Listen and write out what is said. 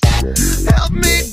Help me